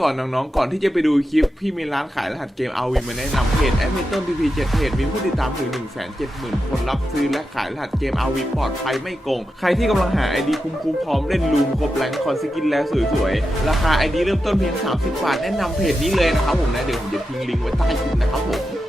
ก่อนน้องๆ ก่อนที่จะไปดูคลิป พี่มีร้านขายรหัสเกมเอาวีมาแนะนำเพจแอดมินต้นพีพีเจ็ดเพจมีผู้ติดตามถึง 1 7 0 0 0 0 คนรับซื้อและขายรหัสเกมเอาวีปลอดภัยไม่โกง ใครที่กำลังหาไอดีคุ้มๆพร้อมเล่นลูมครบแรงคอนสกินแล้วสวยๆ ราคา ID เริ่มต้นเพียง 30 บาท แนะนำเพจนี้เลยนะครับผมนะ เดี๋ยวผมจะทิ้งลิงก์ไว้ใต้คลิปนะครับผม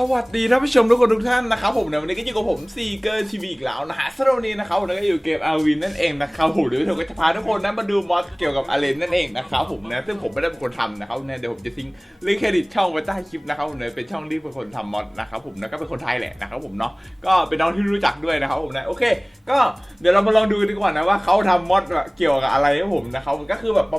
สวัสดีท่านผู้ชมทุกคนทุกท่านนะครับผมในวันนี้ก็อยู่กับผมซีเกอร์ทีวีอีกแล้วนะฮะสำหรับวันนี้นะครับผมก็อยู่เกมอาวินนั่นเองนะครับผมเดี๋ยวผมก็จะพาทุกคนนะมาดูมอสเกี่ยวกับอาเลนนั่นเองนะครับผมนะซึ่งผมไม่ได้เป็นคนทำนะครับนะเดี๋ยวผมจะทิ้งลิงก์เครดิตช่องไว้ใต้คลิปนะครับผมเนะเป็นช่องที่เป็นคนทำมอสนะครับผมนะก็เป็นคนไทยแหละนะครับผมเนาะก็เป็นน้องที่รู้จักด้วยนะครับผมนะโอเค ก็เดี๋ยวเรามาลองดูดีกว่านะว่าเขาทำมอสเกี่ยวกับอะไรครับผมนะครับก็คือแบบปร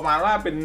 ะมาณว่าเป็น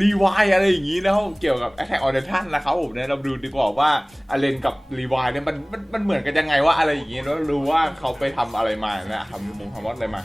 รีวายอะไรอย่างนี้นะครับเกี่ยวกับ Attack on Titan นะครับผมเนี่ยเราดูดีกว่าว่าอาเลนกับรีวายเนี่ยมันมันมันเหมือนกันยังไงว่าอะไรอย่างงี้แล้วรู้ว่าเขาไปทำอะไรมานะทำมงทำมอสอะไรมา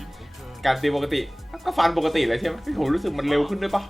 การตีปกติก็ฟันปกติเลยใช่ไหมผมรู้สึกมันเร็วขึ้นด้วยปะ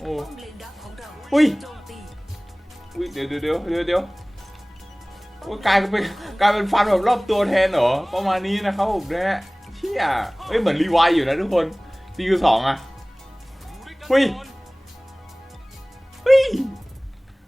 โอ้อุ้ยอุ้ยเดี๋ยวเดี๋ยวเดี๋ยวเดี๋ยวกลายเป็นกลายเป็นฟันแบบรอบตัวแทนเหรอประมาณนี้นะครับผมนะเที่ยเอ้ยเหมือนรีไวล์อยู่นะทุกคนซีคิวสองอะหุ้ย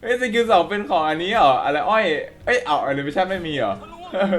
อ้ยซีคิวสองเป็นของอันนี้เหรออะไรอ้อยเอ้ยเอาอะไรไม่ใช่ไม่มีเหรอ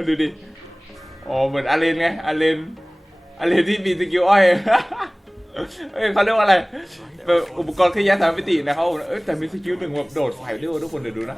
ดูดิอ๋อเหมือนอาเลนไงอาเลนอาเลนที่มีสกิลอ้อยเอ้ยเขาเรียกว่าอะไรแบบอุปกรณ์เครื่องย้ายสามมิตินะครับเอ้ยแต่มีสกิลหนึ่งแบบโดดใส่ด้วยทุกคนเดี๋ยวดูนะ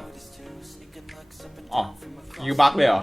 อ๋อยูบักเลยเหรอ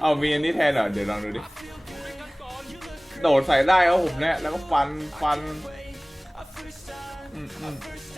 เอามีอันนี้แทนเหรอเดี๋ยวลองดูดิโดดใส่ได้ครับผมเนี่ยแล้วก็ฟันฟัน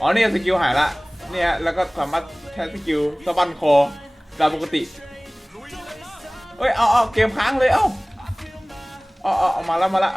อ๋อเนี่ยสกิลหายละ เนี่ยแล้วก็สามารถแทนสกิลสะบันคอตามปกติเอ้ยเอาเอาเกมค้างเลยเอ้าเอาเอาเอามาแล้วมาละ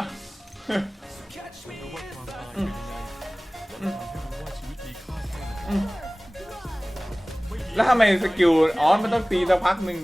แล้วทำไมสกิลอ๋อมันต้องตีสักพักหนึ่ง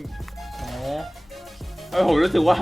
อ๋อเออผมรู้สึกว่า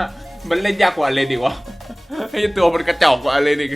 มันเล่นยากกว่าอะไรดีวะไอ้ตัวมันกระจอกกว่าอะไรอีก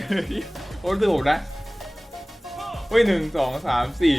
ผมรู้สึกผมนะเฮ้ยหนึ่งสองสามสี่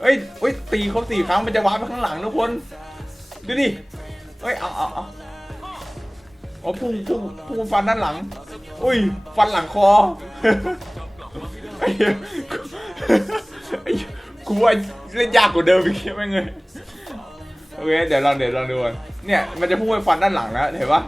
เฮ้ยเฮ้ย ตีเขาสี่ครั้งมันจะวาร์ปไปข้างหลังทุกคน ดูดิเฮ้ย เอาเอาเอาอ๋อพุ่งพุ่งพุ่งฟันด้านหลัง อุ้ย ฟันหลังคอไอ้เฮ้ยไอ้เฮ้ยกูว่าเล่นยากกว่าเดิมอีกแม่งเลยโอเค เดี๋ยวลองเดี๋ยวลองดูก่อนเนี่ย มันจะพุ่งไปฟันด้านหลังนะเห็นปะ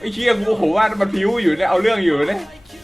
ไอ้เชี่ยกูผมว่ามันพิ้วอยู่เนี่ย เอาเรื่องอยู่เนี่ย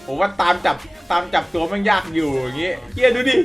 ผมว่าตามจับตามจับตัวม่งยากอยู่อย่างงี้เชี่ยดูดิ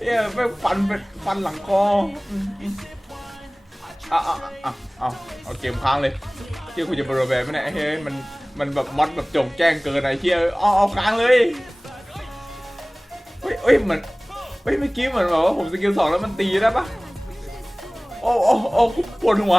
เชี่ยแม่งฟันเป็นฟันหลังคออะอะอะเอาเอาเกมค้างเลยเชี่ยคุณจะบริแบนไมเนี่เฮ้ยมันมันแบบมอดแบบจงแจ้งเกินไอ้เชี่ยเอาเอาค้างเลยเฮ้ยเฮ้ยเหมือนเฮ้ยเมื่อกี้เหมือนแบบว่าผมสกิลสองแล้วมันตีได้ปะโอ้โอ้โอ้กูปวดหัว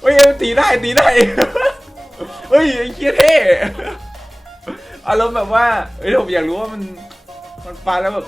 เฮ้ยตีได้ตีได้เฮ้ยไอ้เคียเท่อารมณ์แบบว่าเฮ้ยผมอยากรู้ว่ามันมันปาแล้วแบบ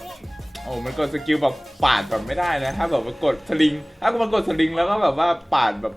อ้มันกดสกิลแบบปาดแบบไม่ได้นะ ถ้าแบบว่ากดสลิง ถ้ามันกดสลิงแล้วก็แบบว่าปาดแบบ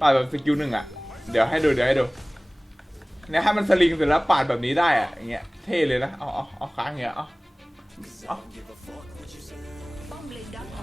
ปาดแบบสกิลหนึ่งอะ เดี๋ยวให้ดูเดี๋ยวให้ดูเนี่ยถ้ามันสลิงเสร็จแล้วปาดแบบนี้ได้อะอย่างเงี้ยเท่เลยนะเอาเอาเอาค้างอย่างเงี้ยเอาเอา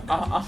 เอาเอา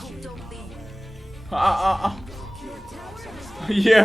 เอาเอาเอาเย้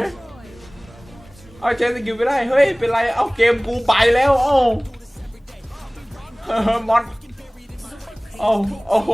เอาใช้สกิลไม่ได้ เฮ้ย เป็นไร เอาเกมกูไปแล้วเอ้ามอน โอ้โอ้โห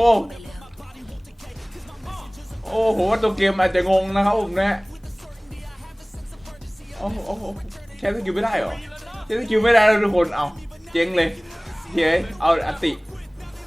โอ้โหตัวเกมอาจจะงงนะครับผมนะโอ้โหโอ้โหใช้สกิลไม่ได้หรอใช้สกิลไม่ได้แล้วทุกคนเอาเจ๊งเลยเฮ้ยเอาอัติ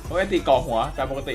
เอาอัติก่อหัวตามปกติ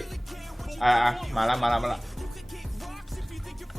อ่าอะมาละมาละมาละ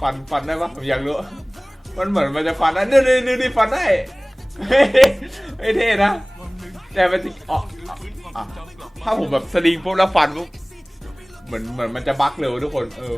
ฟันฟันได้ปะผมอยากรู้มันเหมือนมันจะฟันได้ดูดูดูดิฟันได้เฮ้ยไม่เท่นะแต่มันจะอ๋ออะ ถ้าผมแบบสลิงปุ๊บแล้วฟันปุ๊บเหมือนเหมือนมันจะบั๊กเร็วทุกคน เออ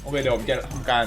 โอเคเดี๋ยวผมจะทำการ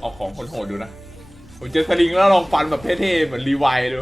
เอาของคนโหดดูนะ ผมจอสลิงแล้วลองฟันแบบเท่ๆเหมือนรีไวล์ดู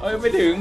เอ้ยไม่ถึง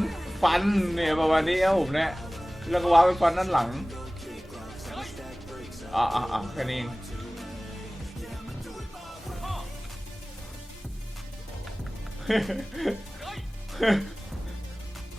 ฟันเนี่ยประมาณนี้ครับผมเนี่ยแล้วก็ว้าไปฟันด้านหลังอะอะอะแค่นี้ ไ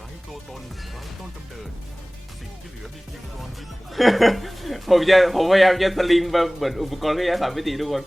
ร้ตัวตนไร้ต้นกำเนิด สิ่งที่เหลือมีเพียงรอยยิ้มของผมจะผมพยายามจะสลิงแบบเหมือนอุปกรณ์เครื่องย้ายสามมิติทุกคน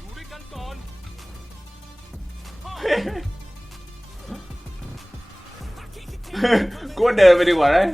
อยู่ด้วยกันก่อนกูว่าเดินไปดีกว่าเลย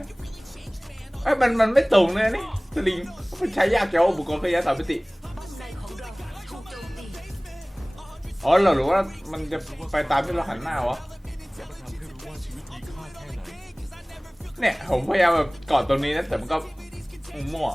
ไอ้ยมันมันไม่ตรงเลยนี่สลิงมันใช้ยากจังวอุปกรณ์เคลื่อนย้ายสามมิติ อ๋อเหรอหรือว่ามันจะไปตามที่เราหันหน้าวะเนี่ยผมพยายามแบบกอดตรงนี้นะแต่มันก็มั่ว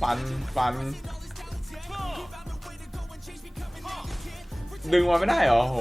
ฟันฟัน ดึงมาไม่ได้เหรอโห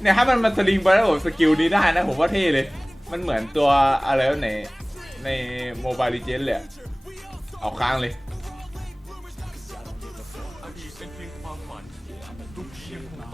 เนี่ยถ้ามันมาสลิงไปแล้วผมสกิลนี้ได้นะ ผมว่าเท่เลย มันเหมือนตัวอะไรในในโมบายลีเจนเลยเอาค้างเลย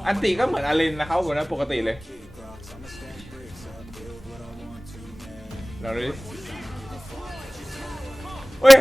อันติก็เหมือนอารินนะครับผมนปกติเลยเราดิเฮ้ย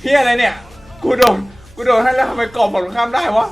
เฮียอะไรเนี่ย กูโดน กูโดนให้แล้วทำไมเกาะฝั่งตรงข้ามได้วะ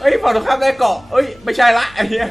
เอ้ยฝั่งตรงข้ามได้เกาะเอ้ย ไม่ใช่ละไอ้เหี้ย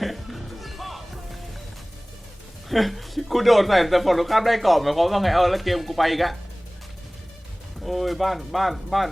กูโดดใส่แต่ฝั่งตรงข้ามได้เกาะหมายความว่าไง เอาแล้วเกมกูไปอีกอะโอ้ยบ้านบ้านบ้าน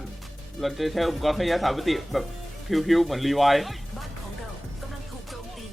เราจะใช้อุปกรณ์เคลื่อนย้ายสามมิติแบบ พิวๆเหมือนรีไวล์บ้านของเรากำลังถูกโจมตี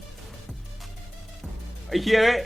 ไอ้เฮียเอ้ย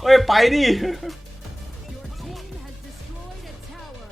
เฮ้ยไปดิ Your team has destroyed a tower.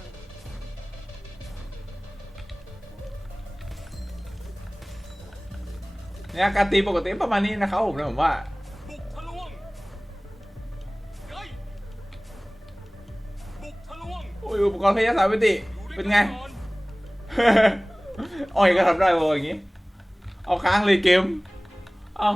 เนี่ยการตีปกติประมาณนี้นะครับผมนะผมว่าบุกทะลวงไกบุกทะลวงโอ้ยอุปกรณ์เคลื่อนย้ายสามมิติเป็นไง อ้อยก็ทำได้วะอย่างงี้ เอาค้างเลยเกม เอา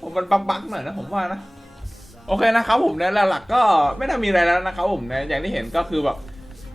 ผมมันบักๆหน่อยนะผมว่านะ โอเคนะครับผมเนี่ยหลักๆก็ไม่น่ามีอะไรแล้วนะครับผมเนะอย่างที่เห็นก็คือแบบ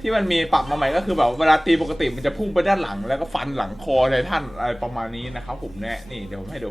ที่มันมีปรับมาใหม่ก็คือแบบเวลาตีปกติมันจะพุ่งไปด้านหลัง แล้วก็ฟันหลังคอในท่านอะไรประมาณนี้นะครับผมเนี่ยนี่เดี๋ยวผมให้ดู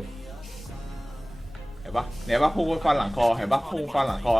เห็นปะเนี่ยปะพุ่งไปฟันหลังคอเห็นปะพุ่งฟันหลังคอ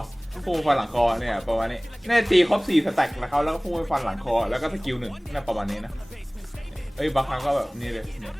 พุ่งฟันหลังคอเนี่ยประมาณนี้เนี่ยตีครบสี่สแต็กนะครับแล้วก็พุ่งไปฟันหลังคอแล้วก็สกิลหนึ่งน่าประมาณนี้นะ เอ้ยบางครั้งก็แบบนี่เลยเนี่ย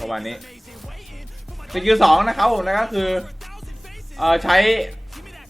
ประมาณนี้สกิลสองนะครับผมนะก็คือเอ่อใช้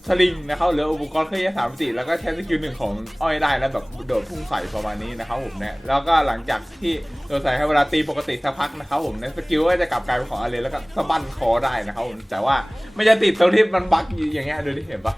สลิงนะครับหรืออุปกรณ์เครื่องย้ายสามมิติแล้วก็ใช้สกิลหนึ่งของอ้อยได้แล้วแบบโดดพุ่งใส่ประมาณนี้นะครับผมเนี่ยแล้วก็หลังจากที่โดดใส่ให้เวลาตีปกติสักพักนะครับผมเนี่ยสกิลก็จะกลับกลายเป็นของอะไรแล้วก็สะบั้นคอได้นะครับผมแต่ว่าไม่จะติดตรงที่มันบั๊กอย่างเงี้ยดูที่เห็นปะ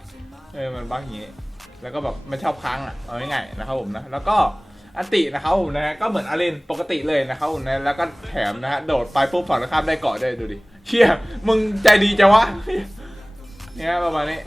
เออมันบั๊กอย่างงี้แล้วก็แบบมันชอบค้างอะเอาง่ายๆนะครับผมนะแล้วก็ อัตินะครับผมนะฮะก็เหมือนอารินปกติเลยนะครับผมนะแล้วก็แถมนะฮะโดดไปปุ๊บฝั่งตรงข้ามได้เกาะได้วยดูดิเชี่ยมึงใจดีจังวะเนี่ยประมาณนี้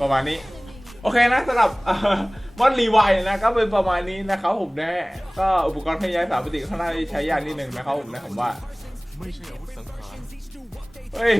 ประมาณนี้ โอเคนะสำหรับมอนรีไวนะก็เป็นประมาณนี้นะครับผมนะก็อุปกรณ์เครื่องย้ายสามปกติข้างหน้าที่ใช้ยากนิดนึงนะครับผมนะผมว่า ไม่ใช่อาวุธสังหารเฮ้ย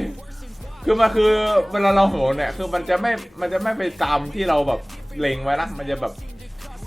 คือมันคือเวลาเราโหนเนี่ย คือมันจะไม่ มันจะไม่ไปตามที่เราแบบเล็งไว้นะ มันจะแบบ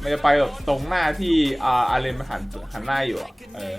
มันจะไปแบบตรงหน้าที่อาอาเรนมันหันหันหน้าอยู่อะ เออ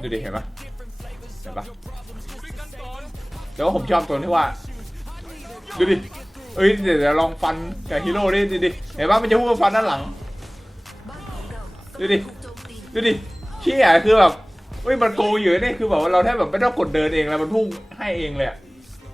ดูดิเห็นปะเห็นปะแต่ว่าผมชอบตัวที่ว่า ดูดิ เอ้ยเดี๋ยวเดี๋ยวลองฟันกับฮีโร่ดิดิดิ เห็นปะมันจะพุ่งมฟันด้านหลัง ดูดิ ดูดิเชี่ยคือแบบ เฮ้ยมันโกงอยู่นี่คือแบบว่าเราแทบแบบไม่ต้องกดเดินเองแล้วมันพุ่งให้เองเลยอะ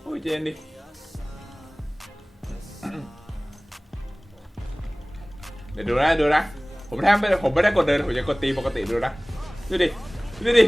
โอ้ยเจนดิเดี๋ยวดูนะดูนะผมแทบไม่ผมไม่ได้กดเดินผมจะกดตีปกติดูนะดูดิดูดิ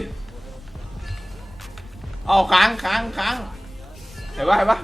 เอาค้างค้างค้างเห็นปะเห็นปะ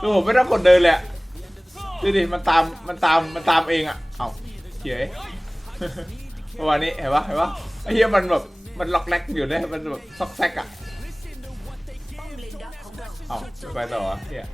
คือผมไม่ต้องกดเดินเลยอะดูดิมันตามมันตามมันตามเองอะเอาเขีย ประมาณนี้เห็นปะเห็นปะไอ้เหี้ยมันแบบมันล็อกแรกอยู่เนี่ยมันแบบซอกแซกอะป้อมเลนดักขอาไปต่อเหี้ย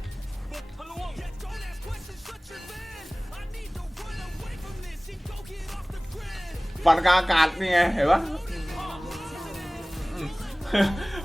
ฟันกลางอากาศนี่ไงเห็นปะ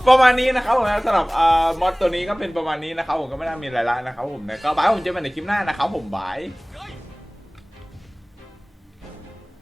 ประมาณนี้นะครับผมสำหรับอ่ามอดตัวนี้ก็เป็นประมาณนี้นะครับผมก็ไม่น่ามีอะไรละนะครับผมนะก็บายผมเจอกันในคลิปหน้านะครับผมบาย